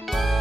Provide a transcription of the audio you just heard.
Bye.